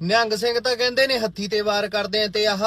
ਨਿਹੰਗ ਸਿੰਘ ਤਾਂ ਕਹਿੰਦੇ ਨੇ ਹੱਥੀ ਤੇ ਵਾਰ ਕਰਦੇ ਆ ਤੇ ਆਹ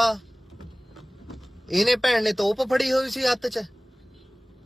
ਇਹਨੇ ਭੈਣ ਨੇ ਤੋਪ ਫੜੀ ਹੋਈ ਸੀ ਹੱਥ 'ਚ।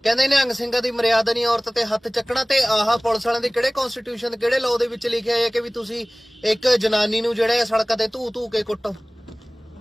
ਕਹਿੰਦੇ ਨਿਹੰਗ ਸਿੰਘਾਂ ਦੀ ਮਰਿਆਦਾ ਨਹੀਂ ਔਰਤ ਤੇ ਹੱਥ ਚੱਕਣਾ ਤੇ ਆਹ ਪੁਲਿਸ ਵਾਲਿਆਂ ਦੇ ਕਿਹੜੇ ਕਨਸਟੀਟਿਊਸ਼ਨ ਕਿਹੜੇ ਲਾਅ ਦੇ ਵਿੱਚ ਲਿਖਿਆ ਹੈ ਕਿ ਵੀ ਤੁਸੀਂ ਇੱਕ ਜਨਾਨੀ ਨੂੰ ਜਿਹੜਾ ਸੜਕਾਂ ਤੇ ਧੂ ਧੂ ਕੇ ਕੁੱਟੋ।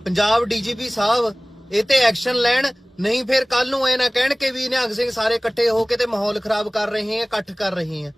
ਪੰਜਾਬ ਡੀਜੀਪੀ ਸਾਹਿਬ ਇਹ ਤੇ ਐਕਸ਼ਨ ਲੈਣ ਨਹੀਂ ਫਿਰ ਕੱਲ ਨੂੰ ਇਹ ਨਾ ਕਹਿਣ ਕਿ ਵੀ ਨਿਹੰਗ ਸਿੰਘ ਸਾਰੇ ਇਕੱਠੇ ਹੋ ਕੇ ਤੇ ਮਾਹੌਲ ਖਰਾਬ ਕਰ ਰਹੇ ਆ ਇਕੱਠ ਕਰ ਰਹੇ ਆ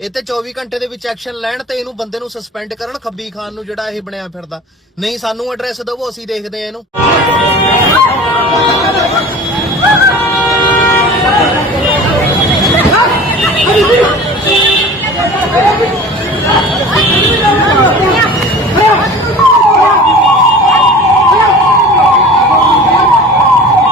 ਇਹ ਤੇ 24 ਘੰਟੇ ਦੇ ਵਿੱਚ ਐਕਸ਼ਨ ਲੈਣ ਤੇ ਇਹਨੂੰ ਬੰਦੇ ਨੂੰ ਸਸਪੈਂਡ ਕਰਨ ਖੱਬੀ ਖਾਨ ਨੂੰ ਜਿਹੜਾ ਇਹ ਬਣਿਆ ਫਿਰਦਾ ਨਹੀਂ ਸਾਨੂੰ ਐਡਰੈਸ ਦਿਵੋ ਅਸੀਂ ਦੇਖਦੇ ਆ ਇਹਨੂੰ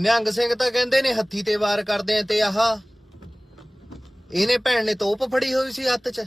ਨਿਹੰਗ ਸਿੰਘ ਤਾਂ ਕਹਿੰਦੇ ਨੇ ਹੱਥੀ ਤੇ ਵਾਰ ਕਰਦੇ ਆ ਤੇ ਆਹ। ਇਹਨੇ ਭੈਣ ਨੇ ਤੋਪ ਫੜੀ ਹੋਈ ਸੀ ਹੱਥ 'ਚ।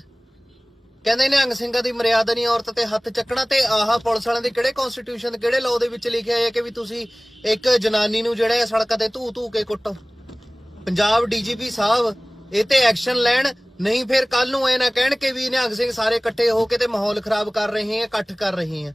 ਕਹਿੰਦੇ ਨਿਹੰਗ ਸਿੰਘਾਂ ਦੀ ਮਰਿਆਦਾ ਨਹੀਂ ਔਰਤ ਤੇ ਹੱਥ ਚੱਕਣਾ ਤੇ ਆਹ ਪੁਲਿਸ ਵਾਲਿਆਂ ਦੀ ਕਿਹੜੇ ਕਨਸਟੀਟਿਊਸ਼ਨ ਕਿਹੜੇ ਲਾਅ ਦੇ ਵਿੱਚ ਲਿਖਿਆ ਹੈ ਕਿ ਵੀ ਤੁਸੀਂ ਇੱਕ ਜਨਾਨੀ ਨੂੰ ਜਿਹੜਾ ਹੈ ਸੜਕਾਂ ਤੇ ਧੂ ਧੂ ਕੇ ਕੁੱਟੋ। ਪੰਜਾਬ ਡੀਜੀਪੀ ਸਾਹਿਬ, ਇਹ ਤੇ ਐਕਸ਼ਨ ਲੈਣ, ਨਹੀਂ ਫਿਰ ਕੱਲ ਨੂੰ ਇਹ ਨਾ ਕਹਿਣ ਕਿ ਵੀ ਨਿਹੰਗ ਸਿੰਘ ਸਾਰੇ ਇਕੱਠੇ ਹੋ ਕੇ ਤੇ ਮਾਹੌਲ ਖਰਾਬ ਕਰ ਰਹੇ ਆ, ਇਕੱਠ ਕਰ ਰਹੇ ਆ।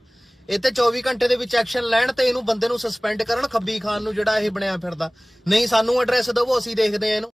ਇਹ ਤੇ 24 ਘੰਟੇ ਦੇ ਵਿੱਚ ਐਕਸ਼ਨ ਲੈਣ ਤੇ ਇਹਨੂੰ ਬੰਦੇ ਨੂੰ ਸਸਪੈਂਡ ਕਰਨ ਖੱਬੀ ਖਾਨ ਨੂੰ ਜਿਹੜਾ ਇਹ ਬਣਿਆ ਫਿਰਦਾ ਨਹੀਂ ਸਾਨੂੰ ਐਡਰੈਸ ਦਿਵੋ ਅਸੀਂ ਦੇਖਦੇ ਆ ਇਹਨੂੰ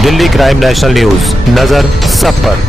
दिल्ली क्राइम नेशनल न्यूज नजर सब पर